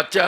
आजच्या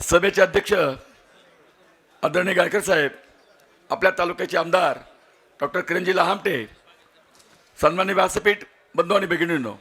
सभेचे अध्यक्ष आदरणीय गायकर साहेब आपल्या तालुक्याचे आमदार डॉक्टर किरणजी लहामटे सन्मान्य व्यासपीठ बंधू आणि भगिनींनो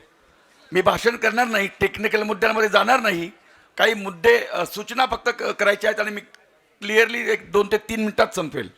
मी भाषण करणार नाही टेक्निकल मुद्द्यांमध्ये जाणार नाही काही मुद्दे सूचना फक्त करायच्या आहेत आणि मी क्लिअरली एक दोन ते तीन मिनिटात संपवेल.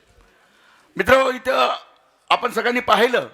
मित्र इथं आपण सगळ्यांनी पाहिलं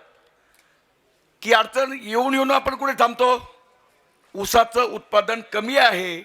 की अडचण येऊन येऊन आपण कुठे थांबतो? ऊसाचं उत्पादन कमी आहे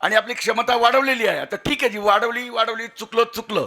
आणि आपली क्षमता वाढवलेली आहे. आता ठीक आहे जी वाढवली वाढवली चुकलं चुकलं.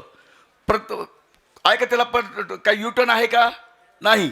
परत आहे का त्याला पण काही युटर्न आहे का? नाही.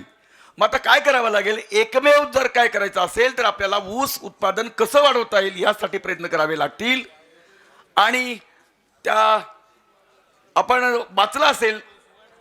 मग आता काय करावं लागेल? एकमेव जर काय करायचं असेल तर आपल्याला ऊस उत्पादन कसं वाढवता येईल यासाठी प्रयत्न करावे लागतील. आणि त्या आपण वाचलं असेल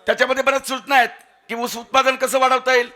त्याच्यामध्ये बऱ्याच सूचना आहेत की ऊस उत्पादन कसं वाढवता येईल?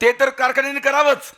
ते तर कारखान्याने करावंच.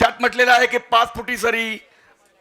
त्यात म्हटलेलं आहे की पाच फुटी सरी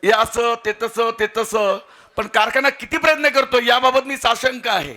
हे असं ते तसं ते तसं पण कारखाना किती प्रयत्न करतो याबाबत मी साशंक आहे.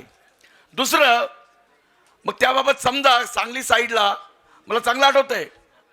दुसरं मग त्याबाबत समजा सांगली साईडला मला चांगलं आठवत आहे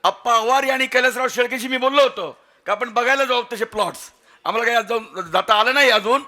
आप्पा आवारी आणि कैलासराव शेळकेशी मी बोललो होतो का आपण बघायला जाऊ तसे प्लॉट्स आम्हाला काही जाऊन जाता आलं नाही अजून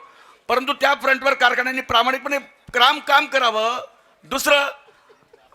परंतु त्या फ्रंटवर कारखान्यांनी प्रामाणिकपणे काम काम करावं. दुसरं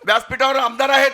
व्यासपीठावर आमदार आहेत.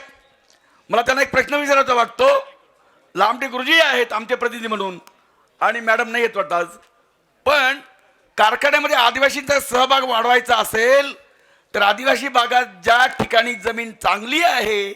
मला त्यांना एक प्रश्न विचारायचा वाटतो लांबटे गुरुजी आहेत आमचे प्रतिनिधी म्हणून. आणि मॅडम नाही येत वाटत आज. पण कारखान्यामध्ये आदिवासींचा सहभाग वाढवायचा असेल तर आदिवासी भागात ज्या ठिकाणी जमीन चांगली आहे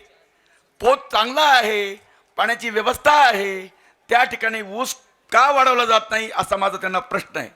पोत चांगला आहे पाण्याची व्यवस्था आहे त्या ठिकाणी ऊस का वाढवला जात नाही असा माझा त्यांना प्रश्न आहे.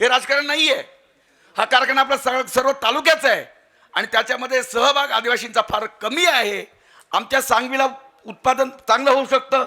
हे राजकारण नाही आहे हा कारखाना आपला सर्व तालुक्याचा आहे. आणि त्याच्यामध्ये सहभाग आदिवासींचा फार कमी आहे. आमच्या सांगवीला उत्पादन चांगलं होऊ शकतं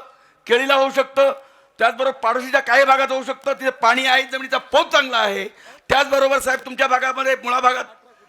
केळीला होऊ शकतं त्याचबरोबर पाडोशीच्या काही भागात होऊ शकतं तिथे पाणी आहे जमिनीचा पोत चांगला आहे. त्याचबरोबर साहेब तुमच्या भागामध्ये मुळा भागात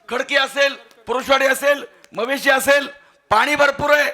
खडकी असेल पुरुषवाडी असेल मवेशी असेल पाणी भरपूर आहे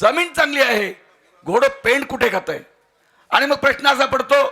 जमीन चांगली आहे घोडं पेंट कुठे खात आहे? आणि मग प्रश्न असा पडतो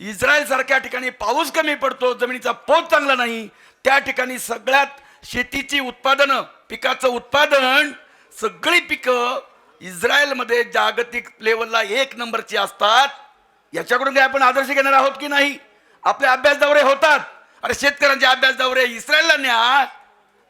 इस्रायल सारख्या ठिकाणी पाऊस कमी पडतो जमिनीचा पोत चांगला नाही त्या ठिकाणी सगळ्यात शेतीची उत्पादनं पिकाचं उत्पादन सगळी पिकं इस्रायलमध्ये जागतिक लेवलला एक नंबरची असतात. याच्याकडून काही आपण आदर्श घेणार आहोत की नाही? आपले अभ्यास दौरे होतात. अरे शेतकऱ्यांचे अभ्यास दौरे इस्रायलला न्या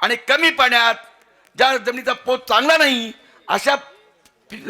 आणि कमी पाण्यात ज्या जमिनीचा पोत चांगला नाही अशा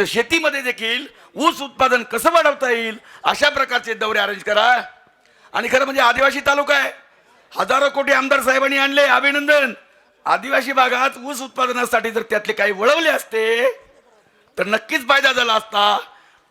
शेतीमध्ये देखील ऊस उत्पादन कसं वाढवता येईल अशा प्रकारचे दौरे अरेंज करा. आणि खरं म्हणजे आदिवासी तालुका आहे. हजारो कोटी आमदार साहेबांनी आणले. अभिनंदन. आदिवासी भागात ऊस उत्पादनासाठी जर त्यातले काही वळवले असते तर नक्कीच फायदा झाला असता.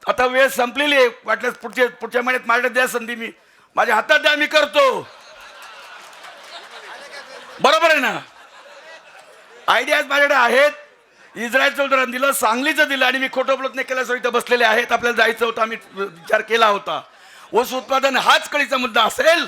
आता वेळ संपलेली आहे. वाटल्यास पुढच्या पुढच्या महिन्यात माझ्याकडे द्या संधी मी. माझ्या हातात द्या मी करतो. बरोबर आहे ना? आयडियाज माझ्याकडे आहेत. इस्रायलचं उदाहरण दिलं सांगलीचं दिलं आणि मी खोटं बोलत नाही केलं इथं बसलेले आहेत. आपल्याला जायचं होतं आम्ही विचार केला होता. ऊस उत्पादन हाच कळीचा मुद्दा असेल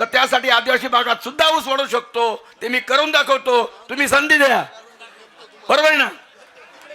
तर त्यासाठी आदिवासी भागात सुद्धा ऊस वाढू शकतो. ते मी करून दाखवतो. तुम्ही संधी द्या. बरोबर आहे ना?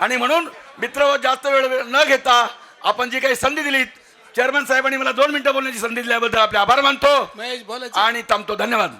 आणि म्हणून मित्र जास्त वेळ न घेता आपण जी काही संधी दिलीत चेअरमन साहेबांनी मला दोन मिनिटं बोलण्याची संधी दिल्याबद्दल आपले आभार मानतो महेश आणि थांबतो. धन्यवाद.